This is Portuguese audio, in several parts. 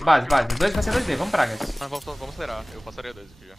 Base, base. Dois vai ser 2D, vamos pra guys. Mas vamos, vamos acelerar. Eu passaria dois aqui já.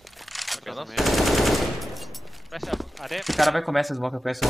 Fecha a areia. O cara vai comer essa smoke, eu conheço um.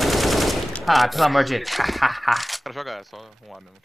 Ah, pelo amor de Deus. Pra jogar, é só um A mesmo.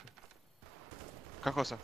Какоса.